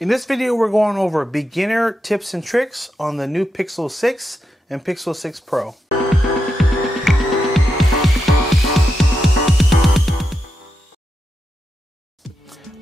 In this video, we're going over beginner tips and tricks on the new Pixel 6 and Pixel 6 Pro.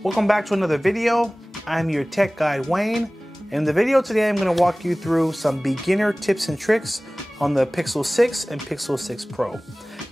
Welcome back to another video. I'm your tech guide, Wayne. In the video today, I'm gonna walk you through some beginner tips and tricks on the Pixel 6 and Pixel 6 Pro.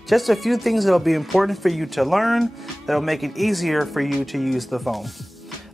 Just a few things that'll be important for you to learn that'll make it easier for you to use the phone.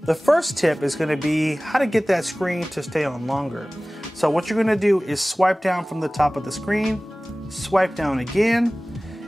The first tip is gonna be how to get that screen to stay on longer. So what you're gonna do is swipe down from the top of the screen, swipe down again,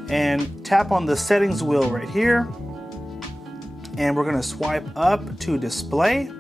and tap on the settings wheel right here. And we're gonna swipe up to display,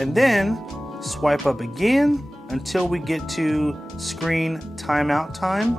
and then swipe up again until we get to screen timeout time.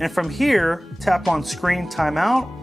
And from here, tap on screen timeout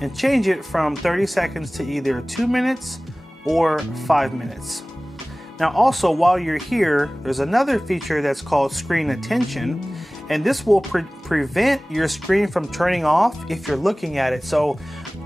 and change it from 30 seconds to either two minutes or five minutes. Now also while you're here, there's another feature that's called screen attention and this will pre prevent your screen from turning off if you're looking at it. So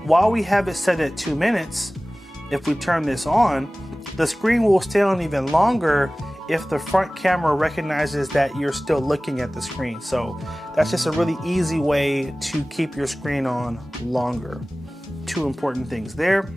while we have it set at two minutes, if we turn this on, the screen will stay on even longer if the front camera recognizes that you're still looking at the screen. So that's just a really easy way to keep your screen on longer. Two important things there.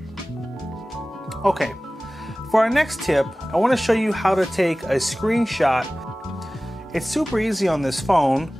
Okay, for our next tip, I wanna show you how to take a screenshot. It's super easy on this phone.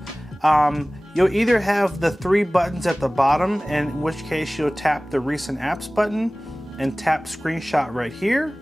Um, you'll either have the three buttons at the bottom, in which case you'll tap the recent apps button and tap screenshot right here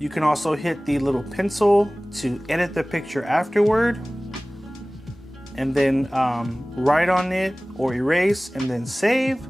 you can also hit the little pencil to edit the picture afterward and then um, write on it or erase and then save.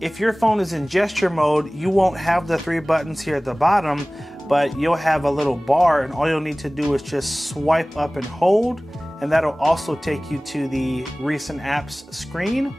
If your phone is in gesture mode, you won't have the three buttons here at the bottom, but you'll have a little bar and all you'll need to do is just swipe up and hold and that'll also take you to the recent apps screen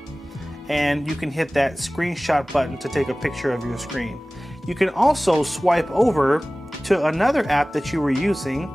and you can hit that screenshot button to take a picture of your screen. You can also swipe over to another app that you were using,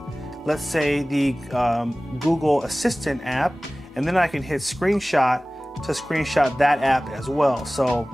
let's say the um, Google Assistant app, and then I can hit screenshot to screenshot that app as well. So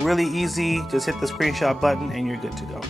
really easy, just hit the screenshot button and you're good to go.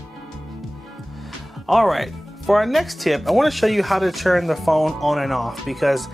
All right, for our next tip, I wanna show you how to turn the phone on and off because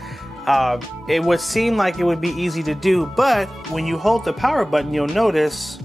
uh, it would seem like it would be easy to do, but when you hold the power button, you'll notice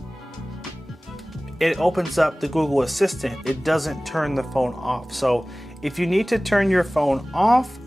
it opens up the Google Assistant. It doesn't turn the phone off. So if you need to turn your phone off,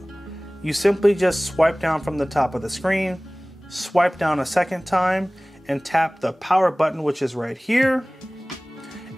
you simply just swipe down from the top of the screen, swipe down a second time, and tap the power button, which is right here.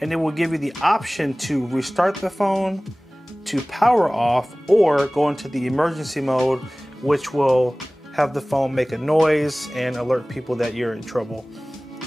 And it will give you the option to restart the phone, to power off, or go into the emergency mode, which will have the phone make a noise and alert people that you're in trouble.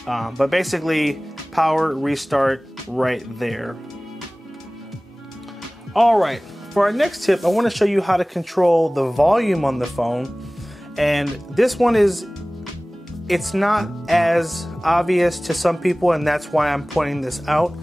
Um, but basically, power restart right there. All right, for our next tip, I wanna show you how to control the volume on the phone. And this one is, it's not as obvious to some people and that's why I'm pointing this out.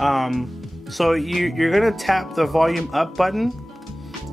Um, so you, you're gonna tap the volume up button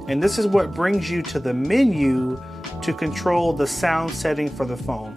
and this is what brings you to the menu to control the sound setting for the phone.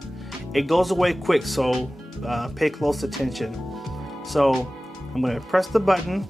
It goes away quick, so uh, pay close attention. So I'm going to press the button.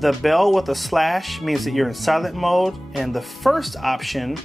The bell with a slash means that you're in silent mode, and the first option,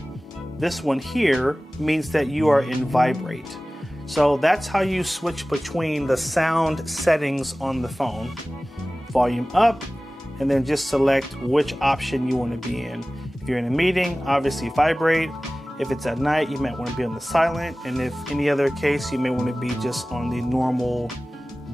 this one here, means that you are in vibrate. So that's how you switch between the sound settings on the phone. Volume up, and then just select which option you want to be in. If you're in a meeting, obviously vibrate. If it's at night, you might want to be on the silent, and if any other case, you may want to be just on the normal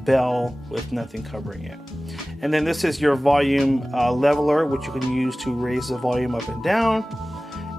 bell with nothing covering it. And then this is your volume uh, leveler, which you can use to raise the volume up and down.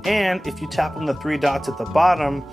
And if you tap on the three dots at the bottom,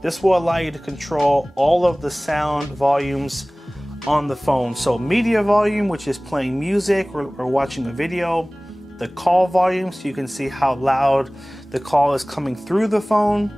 this will allow you to control all of the sound volumes on the phone. So media volume, which is playing music or, or watching a video, the call volume, so you can see how loud the call is coming through the phone,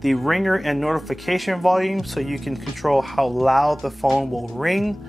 the ringer and notification volume, so you can control how loud the phone will ring,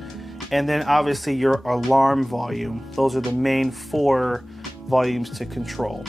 and then obviously your alarm volume. Those are the main four volumes to control.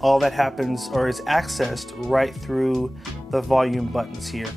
All that happens or is accessed right through the volume buttons here.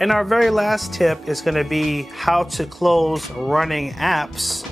And our very last tip is going to be how to close running apps.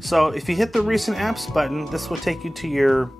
So if you hit the recent apps button, this will take you to your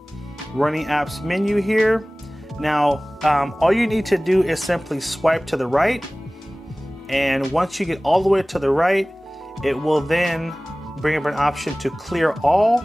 running apps menu here. Now, um, all you need to do is simply swipe to the right. And once you get all the way to the right, it will then bring up an option to clear all.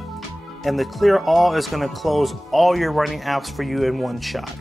And the clear all is going to close all your running apps for you in one shot.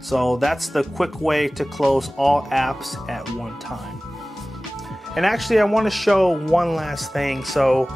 So that's the quick way to close all apps at one time. And actually, I want to show one last thing. So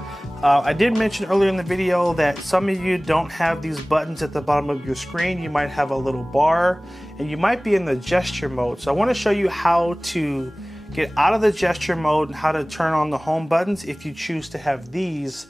uh, I did mention earlier in the video that some of you don't have these buttons at the bottom of your screen. You might have a little bar and you might be in the gesture mode. So I want to show you how to get out of the gesture mode and how to turn on the home buttons if you choose to have these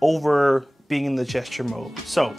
over being in the gesture mode. So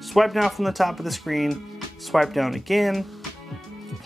swipe down from the top of the screen, swipe down again,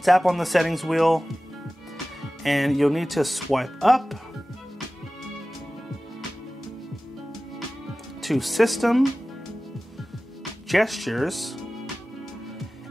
tap on the settings wheel, and you'll need to swipe up to system, gestures,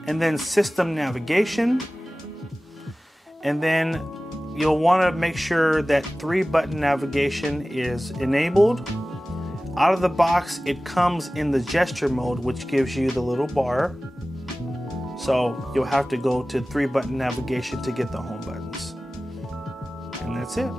and then system navigation. And then you'll want to make sure that three button navigation is enabled. Out of the box, it comes in the gesture mode, which gives you the little bar. So you'll have to go to three button navigation to get the home buttons. And that's it.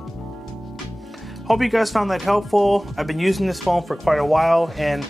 Hope you guys found that helpful. I've been using this phone for quite a while and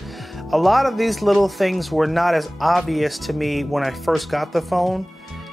a lot of these little things were not as obvious to me when I first got the phone.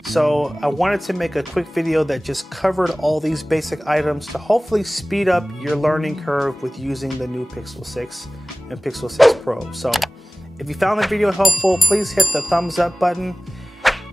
So I wanted to make a quick video that just covered all these basic items to hopefully speed up your learning curve with using the new Pixel 6 and Pixel 6 Pro. So if you found the video helpful, please hit the thumbs up button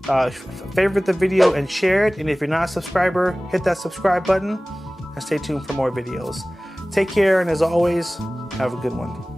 uh, favorite the video and share it. And if you're not a subscriber, hit that subscribe button and stay tuned for more videos. Take care, and as always, have a good one.